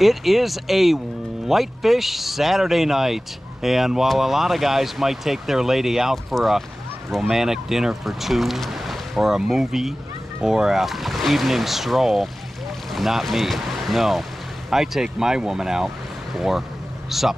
It is a whitefish Saturday night. And while a lot of guys might take their lady out for a romantic dinner for two, or a movie, or a evening stroll, not me. No, I take my woman out for sup.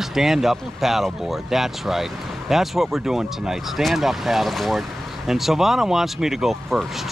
Stand up paddleboard. That's right. That's what we're doing tonight. Stand up paddleboard. And Silvana wants me to go first.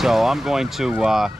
So I'm going to uh,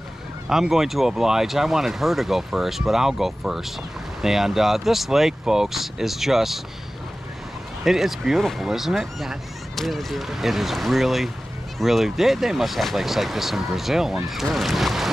I'm going to oblige. I wanted her to go first, but I'll go first. And uh, this lake, folks, is just, it, it's beautiful, isn't it? Yes, really beautiful. It is really, really, they, they must have lakes like this in Brazil, I'm sure.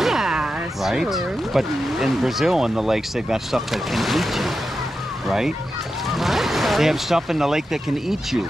Yeah, Right? sure. But in Brazil, in the lakes, they've got stuff that can eat you, right? What? They have stuff in the lake that can eat you.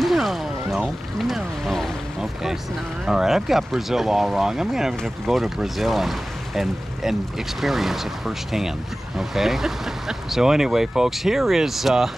No. No? No. Oh, Of okay. course not. All right, I've got Brazil all wrong. I'm gonna have to go to Brazil and and and experience it firsthand. Okay. so anyway, folks, here is uh,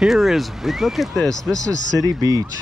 here is look at this. This is City Beach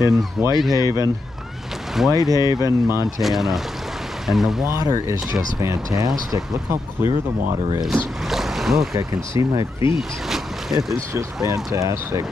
in Whitefish, Whitefish, Montana, and the water is just fantastic. Look how clear the water is. Look, I can see my feet. It is just fantastic.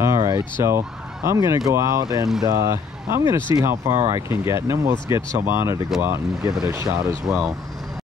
All right, so I'm gonna go out and uh, I'm gonna see how far I can get, and then we'll get Silvana to go out and give it a shot as well.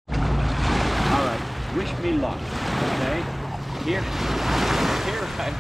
All right, wish me luck. Okay, here, here I,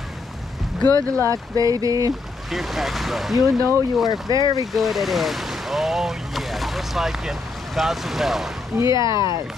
Good luck, baby. here I go. You know you are very good at it. Oh yeah, just like in Cozumel. Yes.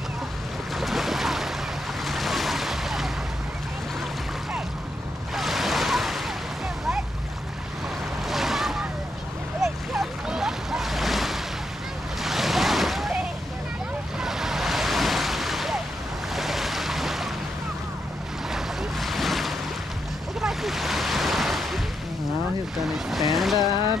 Now he's gonna stand up.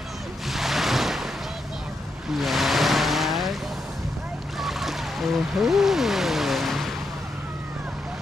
Yes. Woohoo!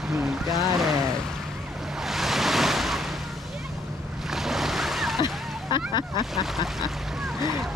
He got it.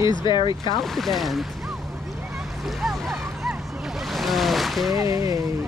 He's very confident. Okay.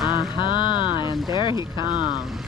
Aha, and there he comes.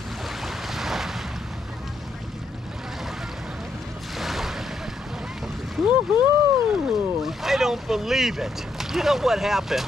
Woohoo! I don't believe it. You know what happened?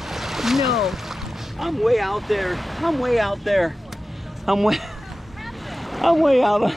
No. I'm way out there. I'm way out there. I'm way. I'm way out.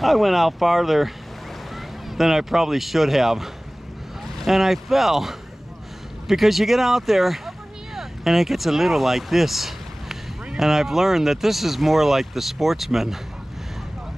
I went out farther than I probably should have, and I fell because you get out there and it gets a little like this. And I've learned that this is more like the sportsman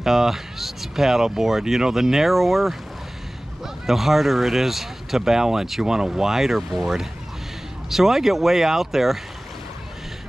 uh. You know, the narrower, the harder it is to balance. You want a wider board. So I get way out there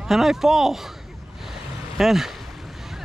and I fall. And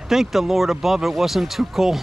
thank the Lord above it wasn't too cold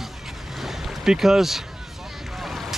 because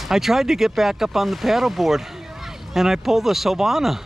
I tried to get back up on the paddleboard and I pulled the Silvana.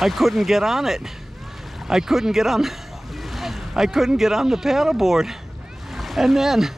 I couldn't get on it. I couldn't get on I couldn't get on the paddleboard. And then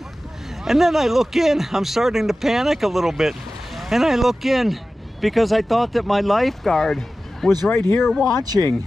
and then I look in, I'm starting to panic a little bit. And I look in because I thought that my lifeguard was right here watching,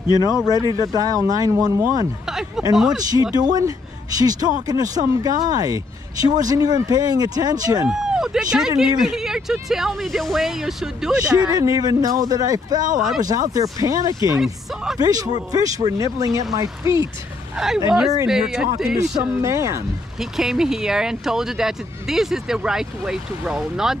you know, ready to dial 911. And what's she doing? She's talking to some guy. She wasn't even paying attention. Oh, the She guy didn't came even- here to tell me the way you should do that. She didn't even know that I fell. I was out there panicking. I saw Fish you. were fish were nibbling at my feet. I And you're in here talking to some man. He came here and told you that this is the right way to roll, not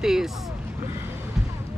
this.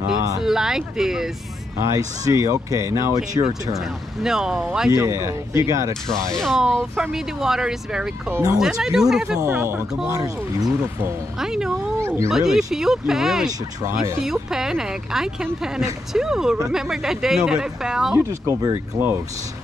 Ah, It's like this. I see. Okay, now it's your turn. tell. No, I yeah, don't go. you gotta try it. No, for me the water is very cold. No, and it's I don't have a beautiful. proper The water's beautiful. I know, You but really if you you really panic, should try if it. you panic, I can panic too. Remember that day no, that I fell? you just go very close.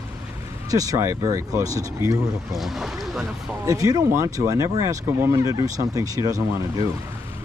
Just try it very close. It's beautiful. I'm gonna fall. If you don't want to, I never ask a woman to do something she doesn't want to do.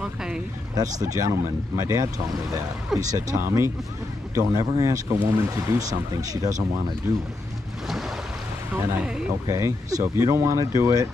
Okay. That's the gentleman. My dad told me that. He said, Tommy, don't ever ask a woman to do something she doesn't want to do. Okay. And I, okay, so if you don't want to do it,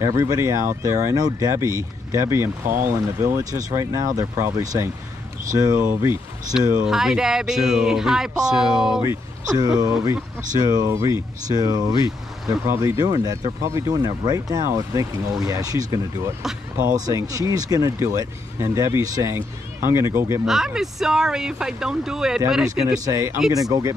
everybody out there, I know Debbie, Debbie and Paul in the villages right now, they're probably saying, Sylvie, Sylvie, Hi, Debbie. Sylvie, Hi, Paul." Sylvie, Sylvie, Sylvie, Sylvie. They're probably doing that. They're probably doing that right now, thinking, oh yeah, she's gonna do it. Paul's saying she's gonna do it, and Debbie's saying, I'm gonna go get more. I'm sorry if I don't do it, but I Debbie's gonna say, I'm gonna go get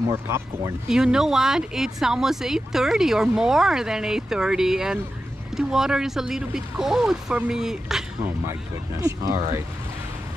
more popcorn. You know what? It's almost 8:30 or more than 8:30, and the water is a little bit cold for me. Oh my goodness. All right.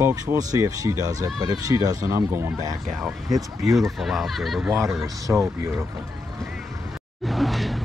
Folks, we'll see if she does it, but if she doesn't, I'm going back out. It's beautiful out there. The water is so beautiful.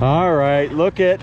All right, look at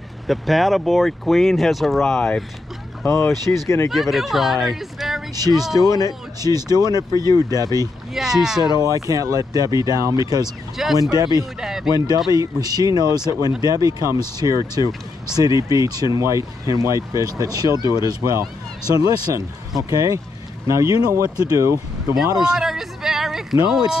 the paddleboard queen has arrived. Oh, she's gonna give it a try. water is very She's doing it. She's doing it for you, Debbie. She said, "Oh, I can't let Debbie down because Just when Debbie, you, Debbie." when Debbie, she knows that when Debbie comes here to City Beach in White in Whitefish, that she'll do it as well. So listen, okay? Now you know what to do. The, The water's water is very cold. no, it's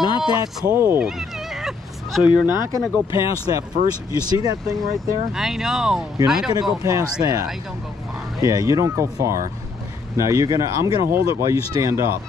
not that cold. So you're not gonna go past that first. You see that thing right there? I know. You're not gonna go past far. Yeah, that. I don't go far. Yeah, you don't go far. Now you're gonna. I'm gonna hold it while you stand up.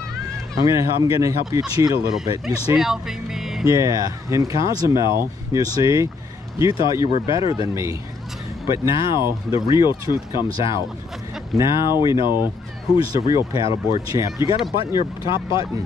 I'm gonna. I'm gonna help you cheat a little bit. You see? helping me. Yeah. In Cozumel, you see, you thought you were better than me, but now the real truth comes out. Now we know who's the real paddleboard champ. You got to button your top button.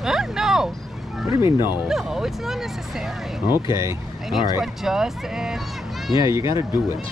Huh? No. What do you mean no? No, it's not necessary. Okay. I need All to adjust it. Yeah, you got to do it.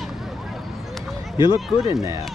You look good in that.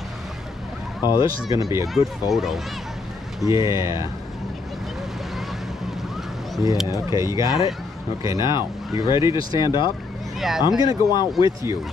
Oh, this is going to be a good photo. Yeah. Yeah, okay, you got it? Okay, now, you ready to stand up? Yes. I'm going to go out with you.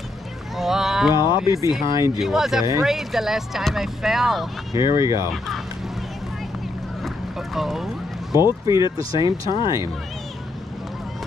Wow. Well, I'll be you see, behind you, He was okay? afraid the last time I fell. Here we go. Uh-oh. Both feet at the same time.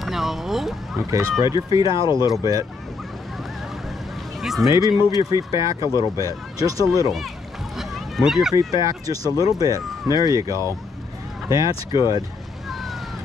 No. Okay, spread your feet out a little bit. He's Maybe move your feet back a little bit. Just a little. Move your feet back just a little bit. There you go. That's good.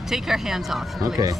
Take your hands off, please. Okay.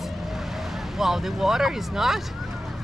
Wow, the water is not.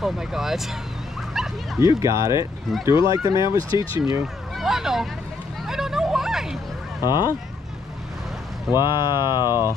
Oh my God. You got it. Do like the man was teaching you. Oh no. I don't know why. Huh? Wow.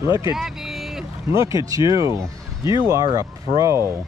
Look at Abby. look at you. You are a pro.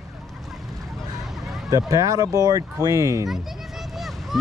The paddleboard queen.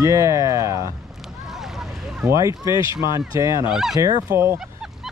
Yeah. Whitefish, Montana. Careful.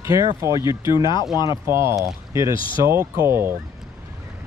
Careful, you do not want to fall. It is so cold.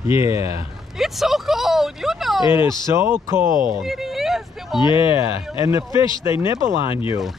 Yeah. It's so cold, you know. It is so cold. It is. The Yeah, is and the fish, they nibble on you.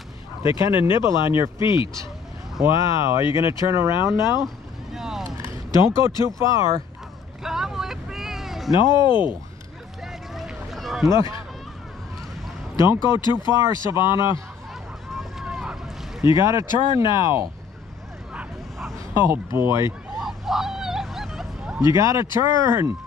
They kind of nibble on your feet. Wow, are you going to turn around now? No. Don't go too far. Come with me. No. Look. Don't go too far, Silvana. You got to turn now. Oh boy. You got to turn.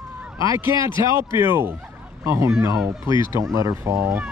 I can't help you. Oh no, please don't let her fall.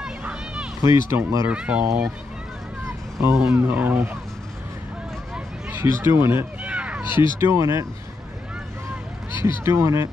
Please don't let her fall. Oh no. She's doing it. She's doing it. She's doing it.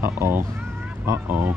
Uh-oh. Uh-oh.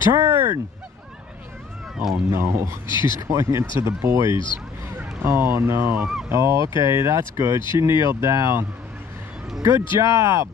Turn! Oh no, she's going into the boys. Oh no. Oh, okay, that's good. She kneeled down. Good job.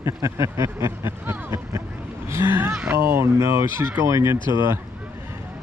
oh no, she's going into the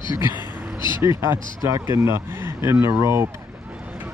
she's she got stuck in the in the rope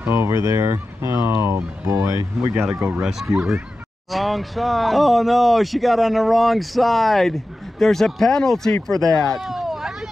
over there. Oh boy, we got to go rescue her. Wrong side. Oh no, she got on the wrong side. There's a penalty for that. Oh, I'm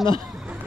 a no.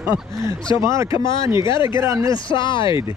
Silvana, come on, you gotta get on this side.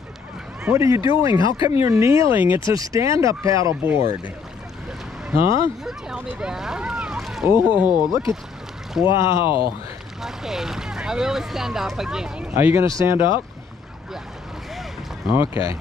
What are you doing? How come you're kneeling? It's a stand-up paddleboard. Huh? You tell me that. Oh, look at, wow. Okay, I will stand up again. Are you gonna stand up? Yeah. Okay.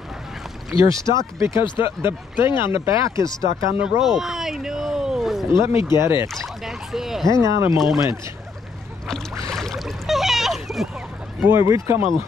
You're stuck because the, the thing on the back is stuck on the rope. I know. Let me get it. That's it. Hang on a moment. Boy, we've come a.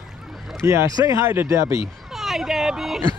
Yeah, say hi to Debbie. Hi, Debbie.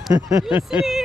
you see,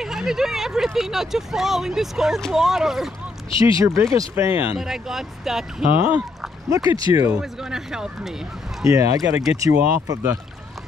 everything not to fall in this cold water. She's your biggest fan. But. I got stuck here. Huh? Look at Who you. is gonna help me? Yeah, I got to get you off of the.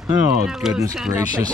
Oh, And I will goodness gracious.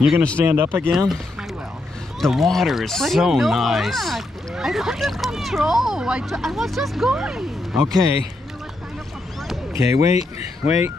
You're going to stand up again? I will. The water is But so you know nice. what? I don't have control. I, I was just going. Okay. Kind of. Okay, wait. Wait.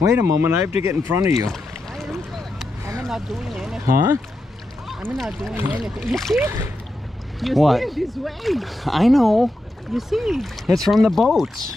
Wait a moment. I have to get in front of you. I am. I'm not doing anything. Huh? I'm not doing anything. You see? You What? see this way? I know. You see? It's from the boats.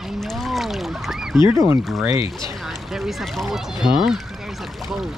I know. You're doing great. There is a boat there. Huh? There's a boat.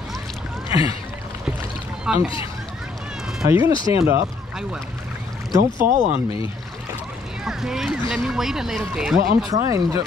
I'm- Okay, Are you going to stand up? I will. Don't fall on me. Okay, let me wait a little bit. Well, I'm trying to.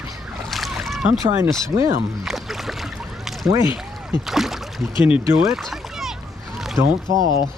I'm trying to swim. Wait. Can you do it? Don't fall.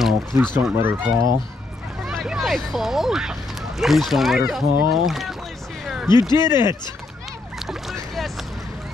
Oh, please don't let her fall. If I fall, Please don't let her fall. You did it!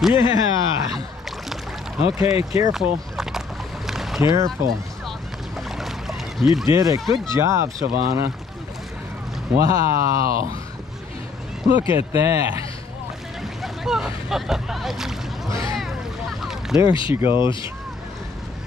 Yeah! Okay, careful. Careful. You did it. Good job, Silvana. Wow. Look at that. There she goes.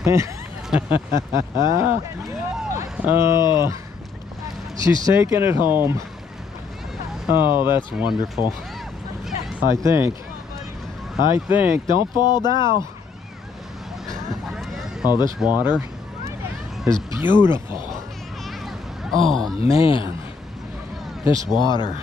oh, she's taking it home. Oh, that's wonderful. I think. I think. Don't fall down. Oh, this water is beautiful. Oh, man. This water.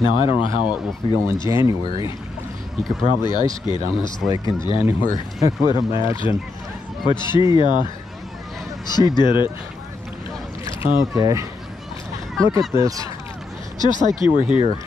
Now, I don't know how it will feel in January. You could probably ice skate on this lake in January, I would imagine. But she, uh, she did it. Okay. Look at this. Just like you were here.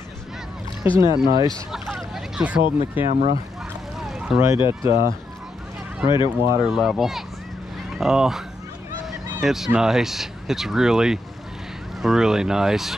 Isn't that nice? Just holding the camera right at, uh, right at water level. Oh, it's nice. It's really, really nice.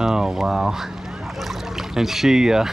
Oh, wow. And she, uh,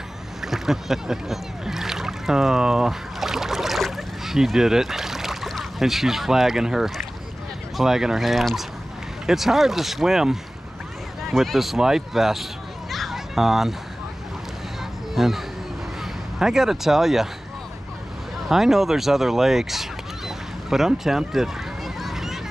oh, she did it. And she's flagging her, flagging her hands. It's hard to swim with this life vest on. And I gotta tell you, I know there's other lakes, but I'm tempted.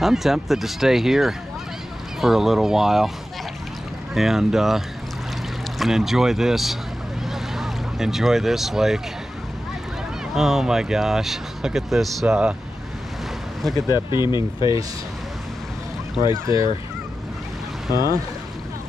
I'm tempted to stay here for a little while and uh, and enjoy this. Enjoy this lake. Oh my gosh! Look at this. Uh, look at that beaming face right there. Huh?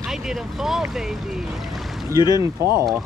I didn't fall, baby. You didn't fall,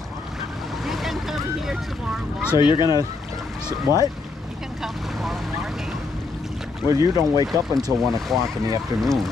You can come here tomorrow morning. so you're gonna. What? You can come tomorrow morning. Well, you don't wake up until one o'clock in the afternoon.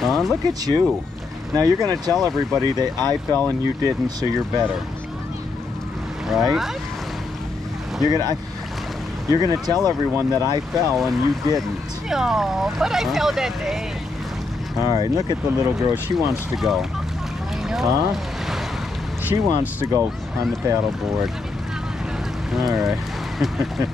Huh? Look at you. Now you're gonna tell everybody that I fell and you didn't, so you're better. Right? What? You're gonna. I, you're gonna tell everyone that I fell and you didn't. No, but I Huh? fell that day. All right. Look at the little girl. She wants to go. I know. Huh? She wants to go on the paddle board. All right.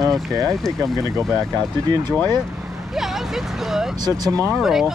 okay. I think I'm gonna go back out. Did you enjoy it? Yes, it's good. So tomorrow.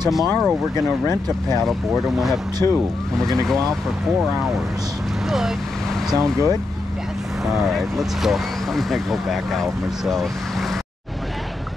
Tomorrow we're gonna rent a paddleboard and we'll have two, and we're gonna go out for four hours. Good. Sound good? All right, let's go. I'm gonna go back out myself.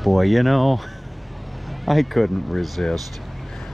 Boy, you know, I couldn't resist.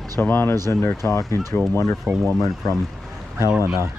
Silvana's in there talking to a wonderful woman from Helena,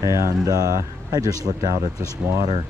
and uh, I just looked out at this water,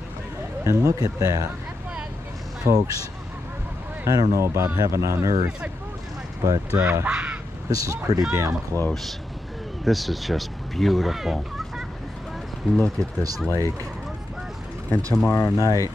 and look at that, folks. I don't know about heaven on earth, but uh, this is pretty damn close. This is just beautiful. Look at this lake. And tomorrow night,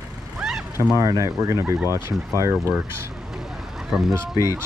tomorrow night we're gonna be watching fireworks from this beach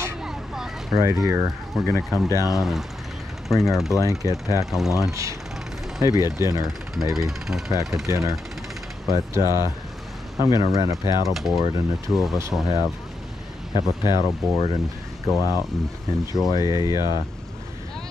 right here. We're gonna come down and bring our blanket, pack a lunch, maybe a dinner, maybe. We'll pack a dinner. But uh, I'm gonna rent a paddle board and the two of us will have have a paddle board and go out and enjoy a, uh,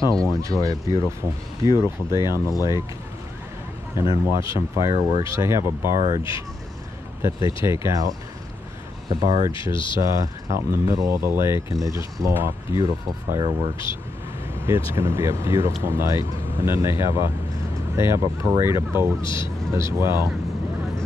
oh, we'll enjoy a beautiful, beautiful day on the lake and then watch some fireworks. They have a barge that they take out. The barge is uh, out in the middle of the lake and they just blow off beautiful fireworks. It's going to be a beautiful night. And then they have a they have a parade of boats as well.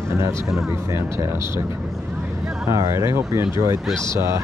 And that's going to be fantastic. All right, I hope you enjoyed this uh,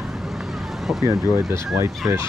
hope you enjoyed this whitefish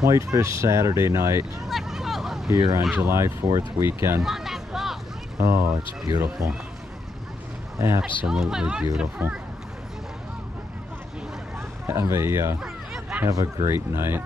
whitefish Saturday night here on July 4th weekend. Oh, it's beautiful. Absolutely beautiful. Have a uh, have a great night.